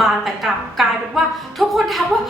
บางๆแต่กลับกลายเป็นว่า ทุกคนทักว่า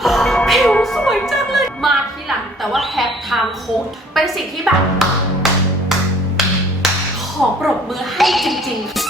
ผิวสวยจังเลย มาทีหลังแต่ว่าแฮกทางโค้งเป็นสิ่งที่แบบ ขอปรบมือให้จริง ๆ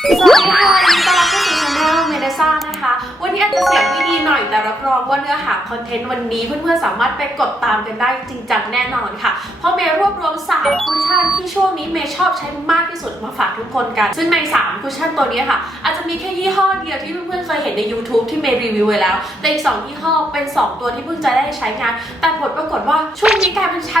สวัสดีค่ะยินดีต้อนรับเข้าสู่ช anel เมเดซ่านะคะ วันนี้อาจจะเสียงไม่ดีหน่อยแต่รับรองว่าเนื้อหาคอนเทนต์วันนี้เพื่อนๆสามารถไปกดตามกันได้จริงจังแน่นอนค่ะ เพราะเมย์รวบรวม3คุชชั่นที่ช่วงนี้เมย์ชอบใช้มากที่สุดมาฝากทุกคนกัน ซึ่งใน3คุชชั่นตัวนี้ค่ะ อาจจะมีแค่ยี่ห้อเดียวที่เพื่อนๆเคยเห็นใน YouTube ที่เมย์รีวิวไว้แล้วแต่อีก2ยี่ห้อเป็น 2 ตัวที่เพิ่งจะได้ใช้งาน แต่ผลปรากฏว่าช่วงนี้กลายเป็นใช้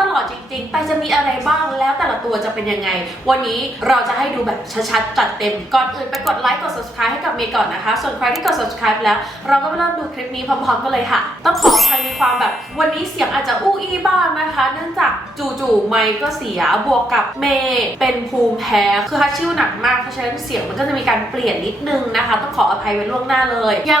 ตลอดจริง ๆ แต่จะมีอะไรบ้างแล้วแต่ละตัวจะเป็นยังไง วันนี้เราจะให้ดูแบบชัดๆจัดเต็มก่อนอื่นไปกดไลค์กด subscribe ให้กับเมย์ก่อนนะคะ ส่วนใครที่กด subscribe แล้ว เราก็มาเริ่มดูคลิปนี้พร้อมๆกันเลยค่ะ ต้องขออภัยในความแบบวันนี้เสียงอาจจะอู้อี้บ้างนะคะ เนื่องจากจู่ๆไมค์ก็เสียบวกกับเมย์เป็นภูมิแพ้คือฮัชชิวหนักมากเพราะฉะนั้นเสียงมันก็จะมีการเปลี่ยนนิดนึงนะคะ ต้องขออภัยไว้ล่วงหน้าเลย อย่า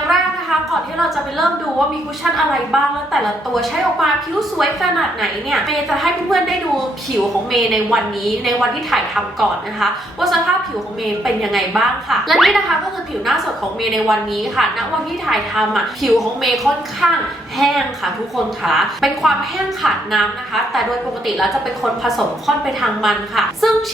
งแรกนะคะก่อนที่เราจะไปเริ่มดูว่ามีคุชชั่นอะไรบ้างแล้วแต่ละตัวใช้ออกมาผิวสวยขนาดไหนเนี่ยเมย์จะให้เพื่อนๆได้ดูผิวของเมย์ในวันนี้ในวันที่ถ่ายทำก่อนนะคะ ว่าสภาพผิวของเมย์เป็นยังไงบ้างค่ะ และนี่นะคะก็คือผิวหน้าสดของเมย์ในวันนี้ค่ะ ณ วันที่ถ่ายทำอะผิวของเมย์ค่อนข้างแห้งค่ะทุกคนค่ะ เป็นความแห้งขาดน้ำนะคะ แต่โดยปกติแล้วจะเป็นคนผสมค่อนไปทางมันค่ะ ซึ่งเฉ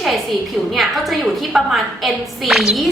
ดสีผิวเนี่ยก็จะอยู่ที่ประมาณ NC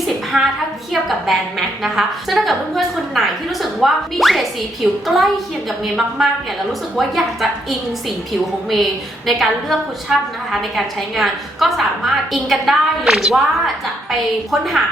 25 ถ้าเทียบกับแบรนด์แม็กนะคะ ซึ่งถ้าเกิดเพื่อนๆคนไหนที่รู้สึกว่ามีเฉดสีผิวใกล้เคียงกับเมย์มากๆเนี่ยแล้วรู้สึกว่าอยากจะอิงสีผิวของเมย์ในการเลือกคุชชั่นนะคะ ในการใช้งานก็สามารถอิงกันได้หรือว่าจะไปค้นหา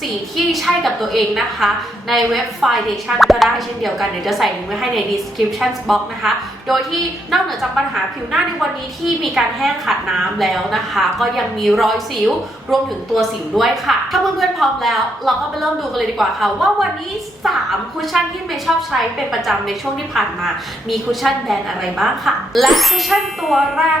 สีที่ใช่กับตัวเองนะคะ ในเว็บ Foundation ก็ได้เช่นเดียวกัน เดี๋ยวจะใส่ลิงก์ไว้ให้ใน description box นะคะ โดยที่นอกเหนือจากปัญหาผิวหน้าในวันนี้ที่มีการแห้งขาดน้ำแล้วนะคะ ก็ยังมีรอยสิวรวมถึงตัวสิวด้วยค่ะ ถ้าเพื่อนๆพร้อมแล้ว เราก็ไปเริ่มดูกันเลยดีกว่าค่ะ ว่าวันนี้ 3 คุชชั่นที่เมย์ชอบใช้เป็นประจำในช่วงที่ผ่านมา มีคุชชั่นแบรนด์อะไรบ้างค่ะ และคุชชั่นตัวแรก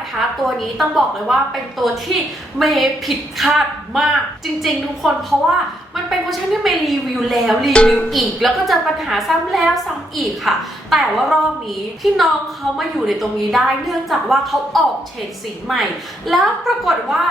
นะคะ ตัวนี้ต้องบอกเลยว่าเป็นตัวที่เมย์ผิดคาด มากจริงๆทุกคนเพราะว่า มันเป็นคุชชั่นที่เมย์รีวิวแล้วรีวิวอีก แล้วก็เจอปัญหาซ้ำแล้วซ้ำอีกค่ะ แต่ว่ารอบนี้ที่น้องเขามาอยู่ในตรงนี้ได้ เนื่องจากว่าเขาออกเฉดสีใหม่ แล้วปรากฏว่า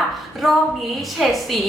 รอบนี้เฉดสี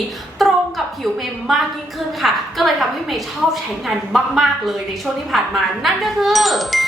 ตรงกับผิวเมย์มากยิ่งขึ้นค่ะ ก็เลยทำให้เมย์ชอบใช้งานมาก ๆ เลยในช่วงที่ผ่านมา นั่นก็คือ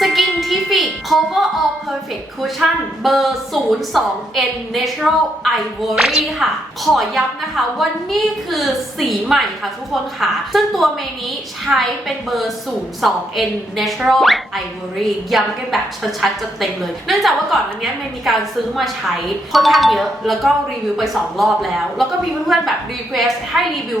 Skin Tific Cover All Perfect Cushion เบอร์ 02N Natural Ivory ค่ะ ขอย้ำนะคะว่านี่คือสีใหม่ค่ะทุกคนค่ะ ซึ่งตัวเมย์นี้ใช้เป็นเบอร์ 02N Natural Ivory ย้ำกันแบบชัดๆจะเต็มเลย เนื่องจากว่าก่อนอันนี้เมย์มีการซื้อมาใช้ค่อนข้างเยอะ แล้วก็รีวิวไป 2 รอบแล้ว แล้วก็มีเพื่อนๆแบบรีเควสให้รีวิว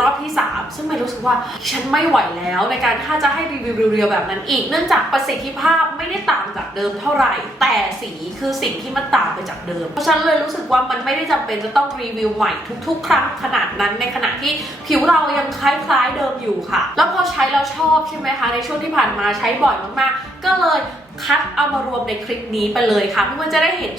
รอบที่ 3 ซึ่งเมย์รู้สึกว่าฉันไม่ไหวแล้วในการถ้าจะให้รีวิวเรียวๆแบบนั้นอีก เนื่องจากประสิทธิภาพไม่ได้ต่างจากเดิมเท่าไหร่ แต่สีคือสิ่งที่มันต่างไปจากเดิม เพราะฉะนั้นเลยรู้สึกว่ามันไม่ได้จำเป็นจะต้องรีวิวใหม่ทุก ๆ ครั้งขนาดนั้นในขณะที่ผิวเรายังคล้ายๆเดิมอยู่ค่ะ แล้วพอใช้แล้วชอบใช่ไหมคะ ในช่วงที่ผ่านมาใช้บ่อยมากๆ ก็เลย คัดเอามารวมในคลิปนี้ไปเลยค่ะเพื่อนๆจะได้เห็น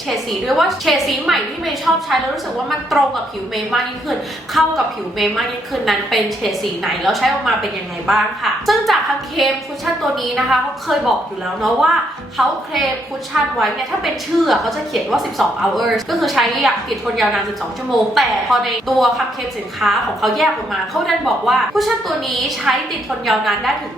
เฉดสีด้วยว่าเฉดสีใหม่ที่เมย์ชอบใช้แล้วรู้สึกว่ามันตรงกับผิวเมย์มากยิ่งขึ้น เข้ากับผิวเมย์มากยิ่งขึ้นนั้นเป็นเฉดสีไหนแล้วใช้ออกมาเป็นยังไงบ้างค่ะ ซึ่งจากทางเคมคุชชั่นตัวนี้นะคะเขาเคยบอกอยู่แล้วเนาะว่าเขาเคลมคุชชั่นไว้เนี่ยถ้าเป็นชื่อเขาจะเขียนว่า 12 hours ก็คือใช้ยาติดทนยาวนาน 12 ชั่วโมง แต่พอในตัวคำเคมสินค้าของเขาแยกออกมาเขาดันบอกว่าคุชชั่นตัวนี้ใช้ติดทนยาวนานได้ถึง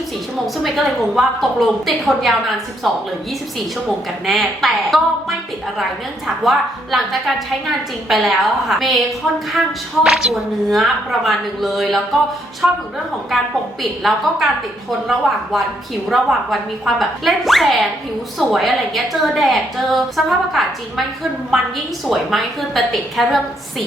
24 ชั่วโมงซึ่งเมย์ก็เลยงงว่าตกลงติดทนยาวนาน 12หรือ 24 ชั่วโมงกันแน่ แต่ก็ไม่ติดอะไรเนื่องจากว่าหลังจากการใช้งานจริงไปแล้วค่ะเมย์ค่อนข้างชอบตัวเนื้อประมาณหนึ่งเลย แล้วก็ชอบถึงเรื่องของการปกปิด แล้วก็การติดทนระหว่างวันผิวระหว่างวันมีความแบบเล่นแสงผิวสวยอะไรเงี้ยเจอแดดเจอสภาพอากาศจริงไมากขึ้นมันยิ่งสวยมากขึ้นแต่ติดแค่เรื่องสี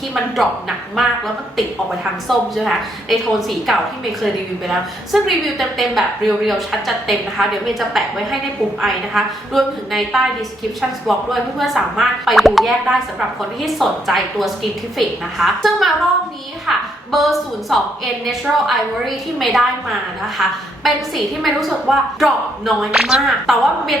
ที่มันดรอปหนักมาก แล้วมันติดออกไปทางส้มใช่ไหมคะในโทนสีเก่าที่เมย์เคยรีวิวไปแล้ว ซึ่งรีวิวเต็มๆแบบเรียวๆชัดจัดเต็มนะคะ เดี๋ยวเมย์จะแปะไว้ให้ในปุ่มไอนะคะ รวมถึงในใต้ description box ด้วยเพื่อนๆสามารถไปดูแยกได้สำหรับคนที่สนใจตัว Skintific นะคะ ซึ่งมารอบนี้ค่ะ เบอร์ 02N Natural Ivory ที่เมย์ได้มานะคะ เป็นสีที่เมย์รู้สึกว่าดรอปน้อยมาก แต่ว่าเมย์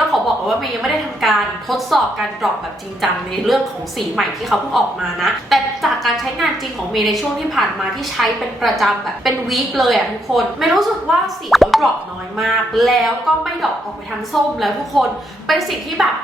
ต้องขอบอกว่าเมย์ยังไม่ได้ทำการทดสอบการดรอปแบบจริงจังในเรื่องของสีใหม่ที่เขาเพิ่งออกมานะ แต่จากการใช้งานจริงของเมย์ในช่วงที่ผ่านมาที่ใช้เป็นประจำแบบเป็นวีคเลยอะทุกคนเมย์รู้สึกว่าสีเขาดรอปน้อยมาก แล้วก็ไม่ดรอปออกไปทางส้มแล้วทุกคนเป็นสิ่งที่แบบ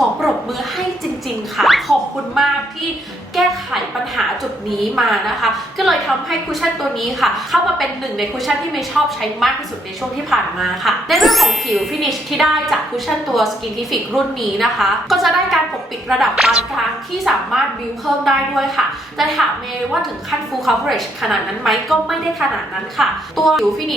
ออปรบมือให้จริง ๆ ค่ะ ขอบคุณมากที่แก้ไขปัญหาจุดนี้มานะคะ ก็เลยทำให้คุชชั่นตัวนี้ค่ะ เข้ามาเป็นหนึ่งในคุชชั่นที่ไม่ชอบใช้มากที่สุดในช่วงที่ผ่านมาค่ะ ในเรื่องของผิวฟินิชที่ได้จากคุชชั่นตัวสกินทิฟิกรุ่นนี้นะคะ ก็จะได้การ ปิดระดับปานกลางที่สามารถบิวเพิ่มได้ด้วยค่ะ แต่ถามเมย์ว่าถึงขั้น full coverage ขนาดนั้นไหมก็ไม่ได้ขนาดนั้นค่ะ ตัวผิวฟินิ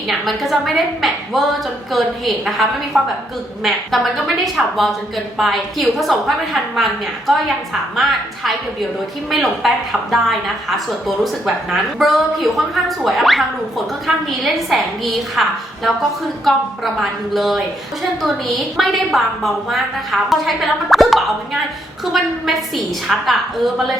ชเนี่ยมันก็จะไม่ได้แมตเวอร์จนเกินเหตุนะคะไมันมีความแบบกึ่งแมตแต่มันก็ไม่ได้ฉ่ำวาวจนเกินไป ผิวผสมผ้าไม่ทันมันเนี่ยก็ยังสามารถใช้เดี่ยวๆโดยที่ไม่ลงแป้งทับได้นะคะ ส่วนตัวรู้สึกแบบนั้น เบลอผิวค่อนข้างสวยอำพรางรูขุมขนค่อนข้างดีเล่นแสงดีค่ะ แล้วก็ขึ้นกล้องประมาณนึงเลยเพราะฉะนั้นตัวนี้ไม่ได้บางเบามากนะคะพอใช้ไปแล้วมันตึ๊บอะเอาง่ายๆคือมันเม็ดสีชัดอะเออ มันเลย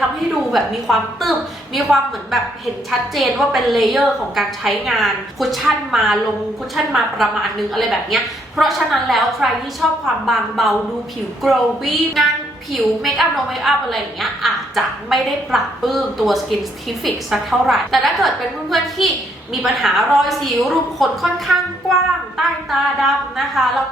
ทำให้ดูแบบมีความตึ๊บมีความเหมือนแบบเห็นชัดเจนว่าเป็นเลเยอร์ของการใช้งานคุชชั่นมาลงคุชชั่นมาประมาณนึงอะไรแบบเนี้ย เพราะฉะนั้นแล้วใครที่ชอบความบางเบาดูผิวโกลวี่งานผิวเมคอัพโนเมคอัพอะไรอย่างเงี้ยอาจจะไม่ได้ปรับปื้มตัว Skin t i f i c สักเท่าไหร่ แต่ถ้าเกิดเป็นเพื่อนๆที่มีปัญหารอยสิวรูขุมขนค่อนข้างกว้าง ใต้ตาดำนะคะ แล้ว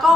ก็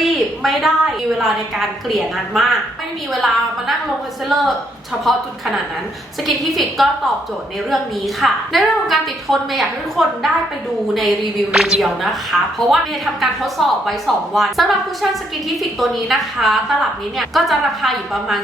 รีบไม่ได้มีเวลาในการเกลี่ยงานมาก ไม่มีเวลามานั่งลงคอนซีลเลอร์ เฉพาะจุดขนาดนั้น Skin t i f i c ก็ตอบโจทย์ในเรื่องนี้ค่ะ ในเรื่องของการติดทนเมย์อยากให้ทุกคนได้ไปดูในรีวิวเดียวนะคะ เพราะว่าเมย์ทำการทดสอบไว้ 2 วันสำหรับคุชชั่นสกินทิฟิกตัวนี้นะคะ ตลับนี้เนี่ยก็จะราคาอยู่ประมาณ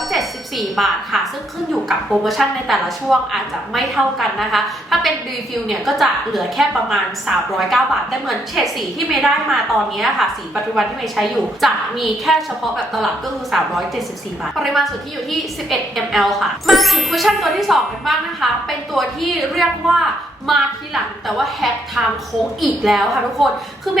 374 บาทค่ะ ซึ่งขึ้นอยู่กับโปรโมชั่นในแต่ละช่วงอาจจะไม่เท่ากันนะคะ ถ้าเป็นรีฟิลเนี่ยก็จะเหลือแค่ประมาณ 309 บาท แต่เหมือนเฉดสีที่เมย์ได้มาตอนนี้ค่ะ สีปัจจุบันที่เมย์ใช้อยู่ จะมีแค่เฉพาะแบบตลับก็คือ 374 บาท ปริมาณสุทธิอยู่ที่11 ml ค่ะ มาถึงคุชชั่นตัวที่ 2 กันบ้างนะคะ เป็นตัวที่เรียกว่ามาทีหลังแต่ว่าแฮกทางโค้งอีกแล้วค่ะทุกคน คือเม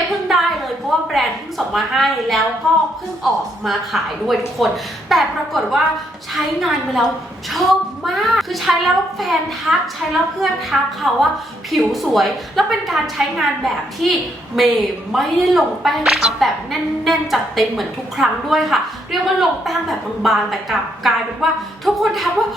ย์เพิ่งได้เลยเพราะว่าแบรนด์เพิ่งส่งมาให้แล้วก็เพิ่งออกมาขายด้วยทุกคน แต่ปรากฏว่าใช้งานไปแล้วชอบมาก คือใช้แล้วแฟนทัก ใช้แล้วเพื่อนทักค่ะว่าผิวสวย แล้วเป็นการใช้งานแบบที่เมย์ไม่ได้ลงแป้งทับแบบแน่นๆจัดเต็มเหมือนทุกครั้งด้วยค่ะ เรียกว่าลงแป้งแบบบางๆแต่กลับกลายเป็นว่า ทุกคนทักว่า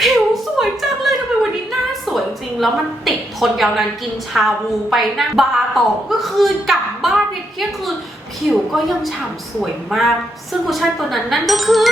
ผิวสวยจังเลยทำไมวันนี้หน้าสวยจริง แล้วมันติดทนยาวนานกินชาบูไปนั่งบาร์ต่อก็คือกลับบ้านในเที่ยงคืน ผิวก็ยังฉ่ำสวยมาก ซึ่งคุชชั่นตัวนั้นนั่นก็คือ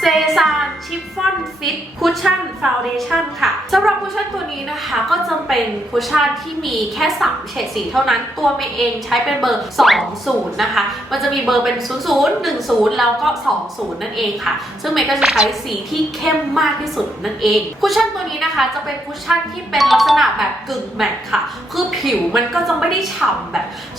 เซซานชิฟฟอนฟิตคุชชั่นฟาวเดชั่นค่ะสำหรับคุชชั่นตัวนี้นะคะ ก็จะเป็นคุชชั่นที่มีแค่3เฉดสีเท่านั้น ตัวเมย์เองใช้เป็นเบอร์ 20 นะคะ มันจะมีเบอร์เป็น 00 10 แล้วก็ 20 นั่นเองค่ะ ซึ่งเมย์ก็จะใช้สีที่เข้มมากที่สุดนั่นเองคุชชั่นตัวนี้นะคะ จะเป็นคุชชั่นที่เป็นลักษณะแบบกึ่งแมตต์ค่ะ คือผิวมันก็จะไม่ได้ฉ่ำแบบ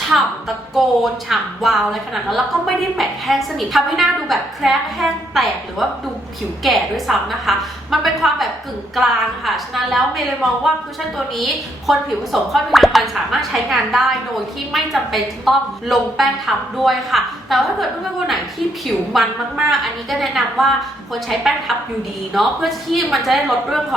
ฉ่ำตะโกนฉ่ำวาวอะไรขนาดนั้นแล้วก็ไม่ได้แมตต์แห้งสนิททำให้หน้าดูแบบแครกแห้งแตก หรือว่าดูผิวแก่ด้วยซ้ำนะคะ มันเป็นความแบบกึ่งกลางค่ะ ฉะนั้นแล้วเมย์เลยมองว่าคุชชั่นตัวนี้ คนผิวผสมข้อผิวทางมันสามารถใช้งานได้โดยที่ไม่จำเป็นต้องลงแป้งทับด้วยค่ะ แต่ว่าถ้าเกิดเพื่อนๆคนไหนที่ผิวมันมากๆ อันนี้ก็แนะนำว่าควรใช้แป้งทับอยู่ดีเนาะเพื่อที่มันจะได้ลดเรื่องข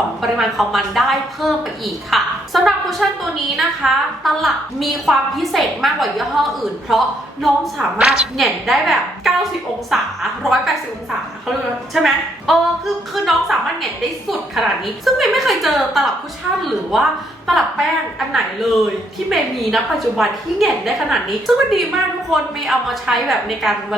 องปริมาณของมันได้เพิ่มไปอีกค่ะ สำหรับคุชชั่นตัวนี้นะคะ ตลับมีความพิเศษมากกว่ายี่ห้ออื่น เพราะน้องสามารถแหง่นได้แบบ 90 องศา 180 องศาเขาเรียกว่าใช่ไหมเออคือคือน้องสามารถแหง่นได้สุดขนาดนี้ ซึ่งเมย์ไม่เคยเจอตลับคุชชั่นหรือว่า ตลับแป้งอันไหนเลย ที่เมย์มีนะปัจจุบันที่แหง่นได้ขนาดนี้ ซึ่งมันดีมากทุกคนเมย์เอามาใช้แบบในการเว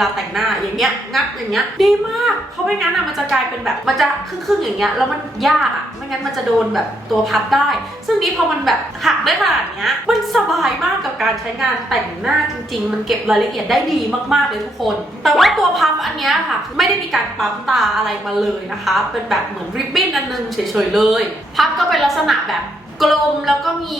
ลาแต่งหน้าอย่างเงี้ยงัดอย่างเงี้ยดีมาก เพราะไม่งั้นอะมันจะกลายเป็นแบบมันจะครึ่งๆอย่างเงี้ยแล้วมันยากอะไม่งั้นมันจะโดนแบบตัวพับได้ ซึ่งนี้พอมันแบบหักได้ขนาดเนี้ยมันสบายมากกับการใช้งานแต่งหน้าจริง ๆ มันเก็บรายละเอียดได้ดีมากๆเลยทุกคน แต่ว่าตัวพับอันเนี้ยค่ะ ไม่ได้มีการปั๊มตาอะไรมาเลยนะคะ เป็นแบบเหมือนริบบิ้นอันนึงเฉยๆเลย พับก็เป็นลักษณะแบบ กลมแล้วก็มี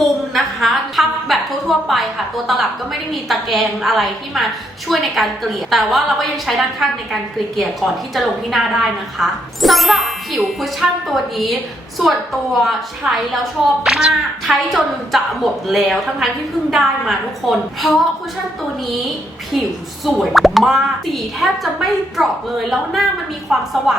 มุมนะคะพับแบบทั่วๆไปค่ะ ตัวตลับก็ไม่ได้มีตะแกรงอะไรที่มาช่วยในการเกลี่ย แต่ว่าเราก็ยังใช้ด้านข้างในการเกลี่ยก่อนที่จะลงที่หน้าได้นะคะสำหรับ ผิวคุชชั่นตัวนี้ ส่วนตัวใช้แล้วชอบมาก ใช้จนจะหมดแล้วทั้งๆที่เพิ่งได้มาทุกคน เพราะคุชชั่นตัวนี้ผิวสวยมาก สีแทบจะไม่ดรอปเลย แล้วหน้ามันมีความสว่า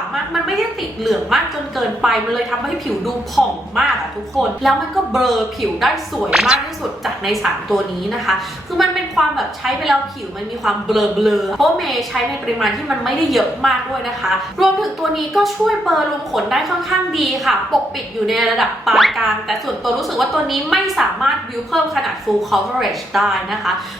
งมาก มันไม่ได้ติดเหลืองมากจนเกินไป มันเลยทำให้ผิวดูผ่องมากอะทุกคน แล้วมันก็เบลอผิวได้สวยมากที่สุดจากในสามตัวนี้นะคะ คือมันเป็นความแบบใช้ไปแล้วผิวมันมีความเบลอเบลอๆเพราะเมย์ใช้ในปริมาณที่มันไม่ได้เยอะมากด้วยนะคะ รวมถึงตัวนี้ก็ช่วยเบลอมขนได้ค่อนข้างดีค่ะ ปกปิดอยู่ในระดับปานกลางางแต่ส่วนตัวรู้สึกว่าตัวนี้ไม่สามารถวิวเพิ่มขนาด full coverage ได้นะคะ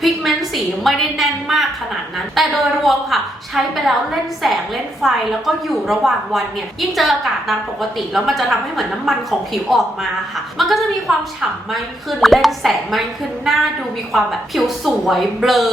พิกเมนต์สีไม่ได้แน่นมากขนาดนั้น แต่โดยรวมค่ะ ใช้ไปแล้วเล่นแสงเล่นไฟแล้วก็อยู่ระหว่างวันเนี่ย ยิ่งเจออากาศตามปกติ แล้วมันจะทำให้เหมือนน้ำมันของผิวออกมาค่ะ มันก็จะมีความฉ่ำมากขึ้นเล่นแสงมากขึ้นหน้าดูมีความแบบผิวสวยเบลอ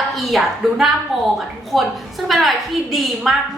ละเอียดดูหน้ามองอะทุกคน ซึ่งเป็นอะไรที่ดี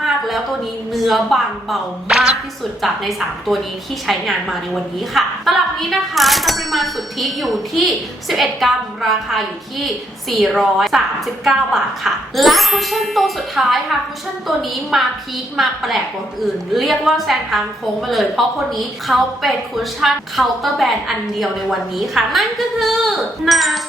มากๆแล้วตัวนี้เนื้อบางเบามากากที่สุดจากใน 3 ตัวนี้ที่ใช้งานมาในวันนี้ค่ะ ตลับนี้นะคะจะปริมาณสุทธิอยู่ที่ 11 กรัม ราคาอยู่ที่439 บาทค่ะ และคุชชั่นตัวสุดท้ายค่ะคุชชั่นตัวนี้มาพีคมาแปลกกว่าอื่น เรียกว่าแซงทางโค้งมาเลย เพราะคนนี้เขาเป็นคุชชั่นเคาน์เตอร์แบรนด์อันเดียวในวันนี้ค่ะ นั่นก็คือ NARS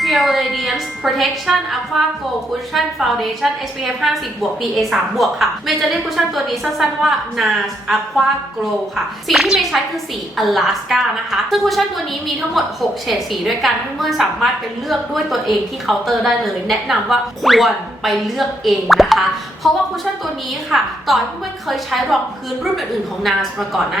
Pure Radiance Protection Aqua Go Cushion Foundation SPF 50 บวก PA 3 บวกค่ะ เมย์จะเรียกคุชชั่นตัวนี้สั้นๆว่า NARS Aqua Glow ค่ะ สีที่เมย์ใช้คือสี Alaska นะคะ ซึ่งคุชชั่นตัวนี้มีทั้งหมด 6 เฉดสีด้วยกันเพื่อนๆสามารถไปเลือกด้วยตัวเองที่เคาเตอร์ได้เลย แนะนำว่าควรไปเลือกเองนะคะ เพราะว่าคุชชั่นตัวนี้ค่ะ ต่อให้เพื่อนๆเคยใช้รองพื้นรุ่นอื่นๆของนาสมาก่อนหน้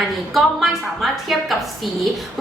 านี้ ก็ไม่สามารถเทียบกับสี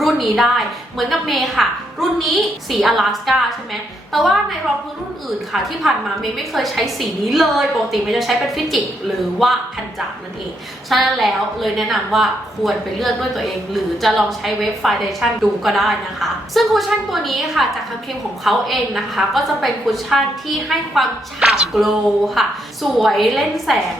รุ่นนี้ได้ เหมือนกับเมย์ค่ะ รุ่นนี้สีอลาสกาใช่ไหม แต่ว่าในรองพื้นรุ่นอื่นค่ะ ที่ผ่านมาเมย์ไม่เคยใช้สีนี้เลยปกติเมย์จะใช้เป็นฟิจิกหรือว่าพันจับนั่นเองฉะนั้นแล้วเลยแนะนำว่าควรไปเลือกด้วยตัวเอง หรือจะลองใช้เว็บไฟเดชั่นดูก็ได้นะคะ ซึ่งคุชชั่นตัวนี้ค่ะ จากทางครีมของเขาเองนะคะ ก็จะเป็นคุชชั่นที่ให้ความฉ่ำโกลว์ค่ะ สวยเล่นแสง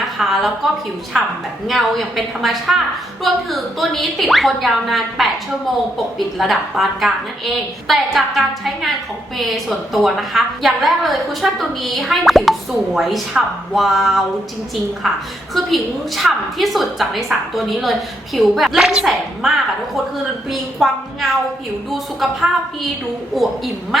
นะคะ แล้วก็ผิวฉ่ำแบบเงาอย่างเป็นธรรมชาติ รวมถึงตัวนี้ติดทนยาวนาน 8 ชั่วโมง ปกปิดระดับปานกลางนั่นเอง แต่จากการใช้งานของเมย์ส่วนตัวนะคะ อย่างแรกเลยคุชชั่นตัวนี้ให้ผิวสวยฉ่ำวาวจริง ๆ ค่ะ คือผิวฉ่ำที่สุดจากในสามตัวนี้เลย ผิวแบบเล่นแสงมากอะทุกคนคือมีความเงา ผิวดูสุขภาพดีดูอวบอิ่มม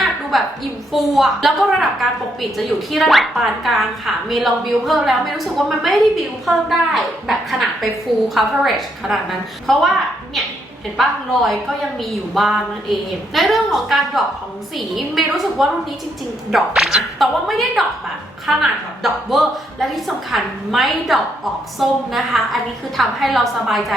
ากดูแบบอิ่มฟูแล้วก็ระดับการปกปิดจะอยู่ที่ระดับปานกลางค่ะมย์ลองบิวเพิ่มแล้วไม่รู้สึกว่ามันไม่ได้บิวเพิ่มได้ แบบขนาดไป full coverage ขนาดนั้น เพราะว่าเนี่ย เห็นปะรอยก็ยังมีอยู่บ้างนั่นเอง ในเรื่องของการดรอปของสีเมย์รู้สึกว่ารุ่นนี้จริง ๆดรอปนะแต่ว่าไม่ได้ดรอปแบบขนาดแบบดรอปเวอร์ และที่สำคัญไม่ดรอปออกส้มนะคะ อันนี้คือทำให้เราสบายใจ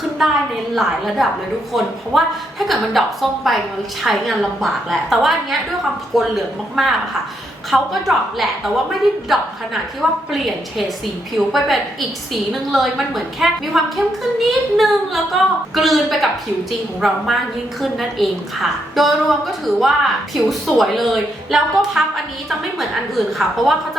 ขึ้นได้ในหลายระดับเลยทุกคน เพราะว่าถ้าเกิดมันดรอปส้มไปมันใช้งานลำบากแหละแต่ว่าอันเนี้ยด้วยความทนเหลืองมากๆอะค่ะ เขาก็ดรอปแหละ แต่ว่าไม่ได้ดรอปขนาดที่ว่าเปลี่ยนเฉดสีผิวไปเป็นอีกสีหนึ่งเลย มันเหมือนแค่มีความเข้มขึ้นนิดนึง แล้วก็กลืนไปกับผิวจริงของเรามากยิ่งขึ้นนั่นเองค่ะ โดยรวมก็ถือว่าผิวสวยเลย แล้วก็พับอันนี้จะไม่เหมือนอันอื่นค่ะ เพราะว่าเขาจ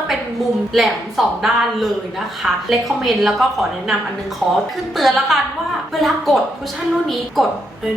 ะเป็นมุมแหลมสองด้านเลยนะคะเลคคอมเมนต์แล้วก็ขอแนะนำอันหนึงขอขึ้นเตือนละกันว่าเวลากดคุชชั่นรุ่นนี้กด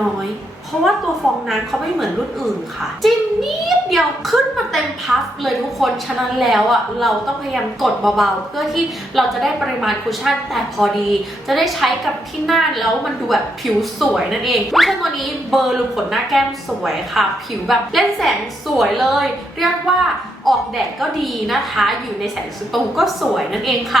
น้อยๆ เพราะว่าตัวฟองน้ำเขาไม่เหมือนรุ่นอื่นค่ะ จิ้มนิดเดียวขึ้นมาเต็มพัฟเลยทุกคน ฉะนั้นแล้วอะเราต้องพยายามกดเบาๆ เพื่อที่เราจะได้ปริมาณคุชชั่นแต่พอดี จะได้ใช้กับที่หน้าแล้วมันดูแบบผิวสวยนั่นเองคุชชั่นตัวนี้เบอร์ลูขนหน้าแก้มสวยค่ะ ผิวแบบเล่นแสงสวยเลย เรียกว่า ออกแดดก็ดีนะคะ อยู่ในแสงสตูก็สวยนั่นเองค่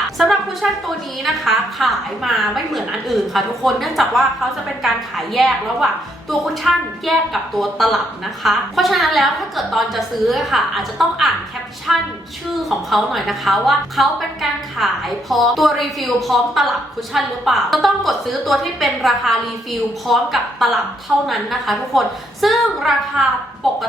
ะสำหรับคุชชั่นตัวนี้นะคะ ขายมาไม่เหมือนอันอื่นค่ะ ทุกคนเนื่องจากว่าเขาจะเป็นการขายแยกระหว่างตัวคุชชั่นแยกกับตัวตลับนะคะ เพราะฉะนั้นแล้วถ้าเกิดตอนจะซื้อค่ะ อาจจะต้องอ่านแคปชั่นชื่อของเขาหน่อยนะคะว่าเขาเป็นการขายพร้อมตัวรีฟิลพร้อมตลับคุชชั่นหรือเปล่าก็ต้องกดซื้อตัวที่เป็นราคารีฟิลพร้อมกับตลับเท่านั้นนะคะ ทุกคนซึ่งราคา ปก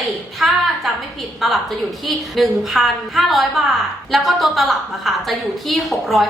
ติถ้าจำไม่ผิดตลับจะอยู่ที่ 1,500 บาท แล้วก็ตัวตลับอะค่ะจะอยู่ที่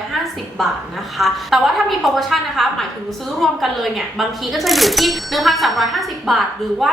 650 บาทนะคะ แต่ว่าถ้ามีโปรโมชั่นนะคะ หมายถึงซื้อรวมกันเลยเนี่ย บางทีก็จะอยู่ที่ 1,350 บาท หรือว่า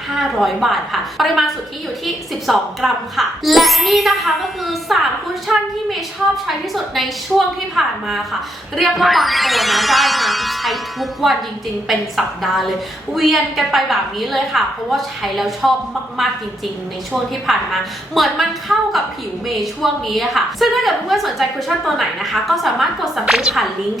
1,500 บาทค่ะ ปริมาณสุดทธิอยู่ที่ 12 กรัมค่ะ และนี่นะคะก็คือ 3 คุชชั่นที่เมย์ชอบใช้ที่สุดในช่วงที่ผ่านมาค่ะ เรียกว่าบางตัวนะได้มาใช้ทุกวันจริง ๆ เป็นสัปดาห์เลย เวียนกันไปแบบนี้เลยค่ะ เพราะว่าใช้แล้วชอบมากๆจริง ๆ ในช่วงที่ผ่านมา เหมือนมันเข้ากับผิวเมย์ช่วงนี้ค่ะ ซึ่งถ้าเกิดเพื่อนๆสนใจคุชชั่นตัวไหนนะคะ ก็สามารถกดสั่งซื้อผ่านลิงก์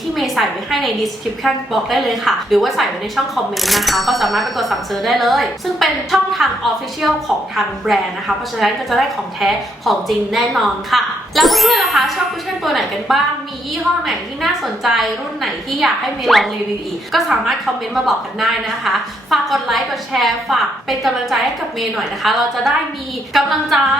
ที่เมย์ใส่ไว้ให้ใน description box ได้เลยค่ะ หรือว่าใส่ไว้ในช่องคอมเมนต์นะคะ ก็สามารถไปกดสั่งซื้อได้เลย ซึ่งเป็นช่องทาง official ของทางแบรนด์นะคะ เพราะฉะนั้นก็จะได้ของแท้ของจริงแน่นอนค่ะ แล้วเพื่อนๆล่ะคะชอบคุชชั่นตัวไหนกันบ้าง มียี่ห้อไหนที่น่าสนใจ รุ่นไหนที่อยากให้เมย์ลองรีวิวอีก ก็สามารถคอมเมนต์มาบอกกันได้นะคะ ฝากกดไลค์ กดแชร์ ฝากเป็นกำลังใจให้กับเมย์หน่อยนะคะ เราจะได้มีกำลังใจ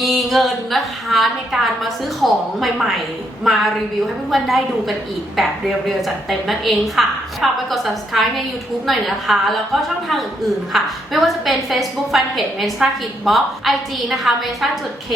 มีเงินนะคะในการมาซื้อของใหม่ๆ มารีวิวให้เพื่อนๆได้ดูกันอีกแบบเรียวๆจัดเต็มนั่นเองค่ะ ฝากไปกด subscribe ใน YouTube หน่อยนะคะ แล้วก็ช่องทางอื่นๆค่ะ ไม่ว่าจะเป็น Facebook Fanpage m e n s a k i d Box IG นะคะ m e n s a จุด K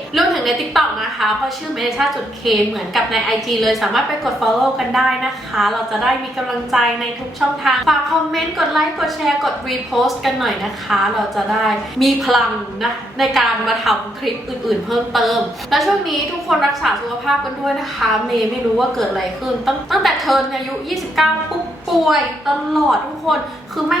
รวมถึงใน TikTok นะคะเพราะชื่อ m e n s a จุด K เหมือนกับใน IG เลยสามารถไปกด follow กันได้นะคะ เราจะได้มีกำลังใจในทุกช่องทาง ฝากคอมเมนต์ กดไลค์ กดแชร์ กด repost กันหน่อยนะคะ เราจะได้มีพลังนะในการมาทำคลิปอื่นๆ เพิ่มเติม และช่วงนี้ทุกคนรักษาสุขภาพกันด้วยนะคะ เมย์ไม่รู้ว่าเกิดอะไรขึ้น ตั้งตั้งแต่เทิร์นอายุ 29ปุ๊บป่วยตลอดทุกคนคือไม่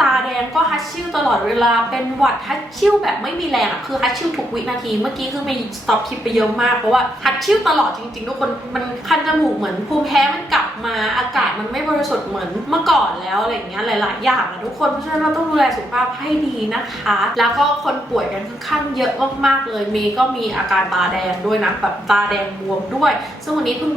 ตาแดงก็ฮัตชิ่วตลอดเวลาเป็นหวัดฮัตชิ่วแบบไม่มีแรงอะคือฮัตชิ่วทุกวินาทีเมื่อกี้คือไม่สต็อปคลิปไปเยอะมากเพราะว่าฮัตชิ่วตลอดจริงๆทุกคนมันคันจมูกเหมือนภูมิแพ้มันกลับมาอากาศมันไม่บริสุทธิ์เหมือนเมื่อก่อนแล้วอะไรอย่างเงี้ยหลาย ๆ อย่างอะทุกคนเพราะฉะนั้นเราต้องดูแลสุขภาพให้ดีนะคะ แล้วก็คนป่วยกันค่อนข้างเยอะมากๆเลยเมย์ก็มีอาการตาแดงด้วยนะแบบตาแดงบวมด้วย ซึ่งวันนี้เพิ่ง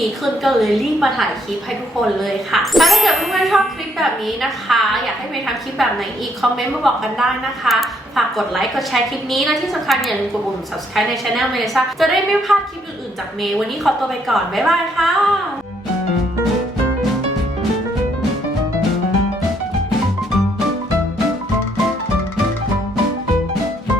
ดีขึ้นก็เลยรีบมาถ่ายคลิปให้ทุกคนเลยค่ะถ้าเกิดเพื่อนๆชอบคลิปแบบนี้นะคะ อยากให้เมย์ทำคลิปแบบไหนอีก คอมเมนต์มาบอกกันได้นะคะ ฝากกดไลค์ กดแชร์คลิปนี้และที่สำคัญอย่าลืมกดปุ่ม subscribe ในช anel เมลิซ่าจะได้ไม่พลาดคลิปอื่นๆจากเมย์วันนี้ขอตัวไปก่อน บ๊ายบายค่ะ